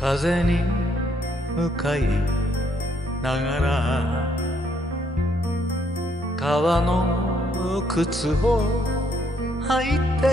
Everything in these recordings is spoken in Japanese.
風に向かいながら川の靴を履いて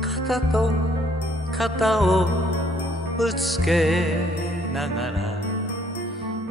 肩と肩をぶつけながら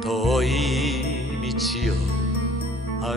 遠い道を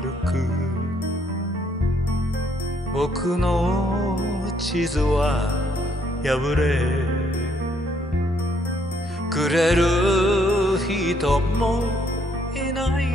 歩く。僕の地図は破れくれる人もいない。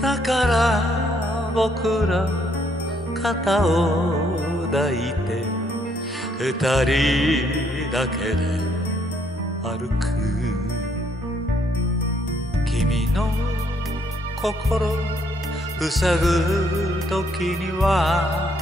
だから僕ら肩を抱いて二人だけで歩く。君の心塞ぐ時には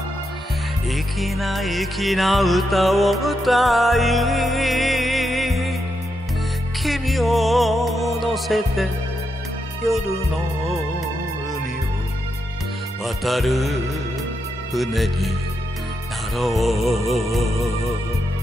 粋な粋な歌を歌い君を乗せて夜の海を渡る船になろう。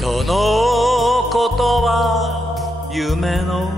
人のことは夢の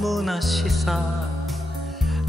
虚しさ。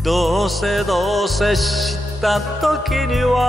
どうせどうせ知った時には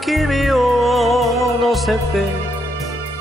君を乗せて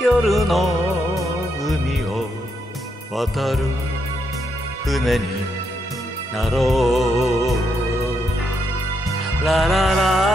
夜の海を渡る船になろう。ラララ。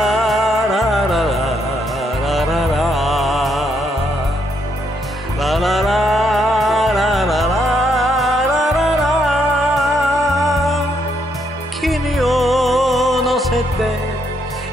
君を乗せて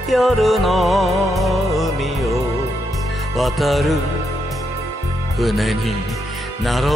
夜の海を渡る。船になろ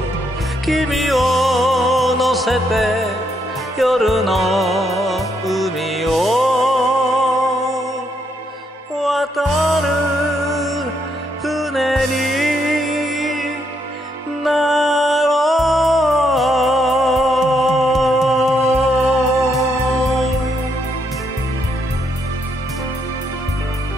う。君を乗せて夜の海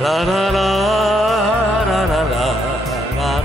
ラララララララララララ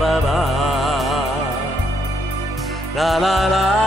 ラ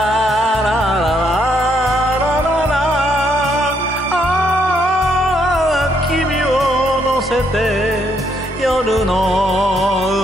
せて夜の